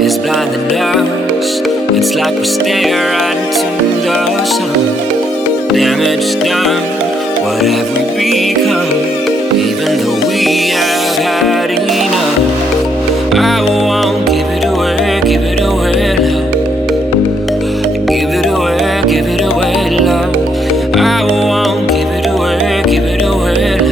is blinding us. It's like we stare right into the sun. Damage done. What have we